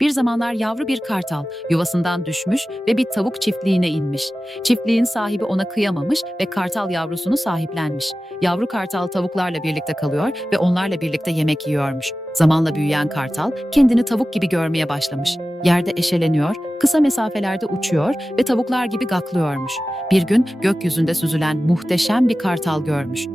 Bir zamanlar yavru bir kartal yuvasından düşmüş ve bir tavuk çiftliğine inmiş. Çiftliğin sahibi ona kıyamamış ve kartal yavrusunu sahiplenmiş. Yavru kartal tavuklarla birlikte kalıyor ve onlarla birlikte yemek yiyormuş. Zamanla büyüyen kartal kendini tavuk gibi görmeye başlamış. Yerde eşeleniyor, kısa mesafelerde uçuyor ve tavuklar gibi gaklıyormuş. Bir gün gökyüzünde süzülen muhteşem bir kartal görmüş.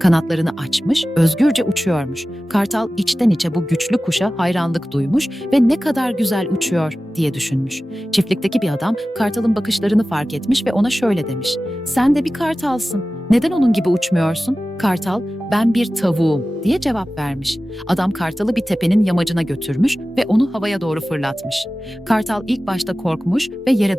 Kanatlarını açmış, özgürce uçuyormuş. Kartal içten içe bu güçlü kuşa hayranlık duymuş ve ne kadar güzel uçuyor diye düşünmüş. Çiftlikteki bir adam kartalın bakışlarını fark etmiş ve ona şöyle demiş. Sen de bir kartalsın. Neden onun gibi uçmuyorsun? Kartal, ben bir tavuğum diye cevap vermiş. Adam kartalı bir tepenin yamacına götürmüş ve onu havaya doğru fırlatmış. Kartal ilk başta korkmuş ve yere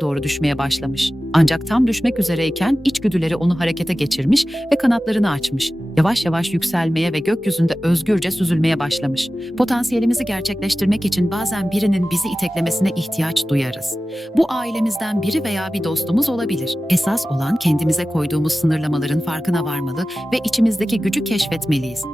doğru düşmeye başlamış. Ancak tam düşmek üzereyken içgüdüleri onu harekete geçirmiş ve kanatlarını açmış. Yavaş yavaş yükselmeye ve gökyüzünde özgürce süzülmeye başlamış. Potansiyelimizi gerçekleştirmek için bazen birinin bizi iteklemesine ihtiyaç duyarız. Bu ailemizden biri veya bir dostumuz olabilir. Esas olan kendimize koyduğumuz sınırlamaların farkına varmalı ve içimizdeki gücü keşfetmeliyiz.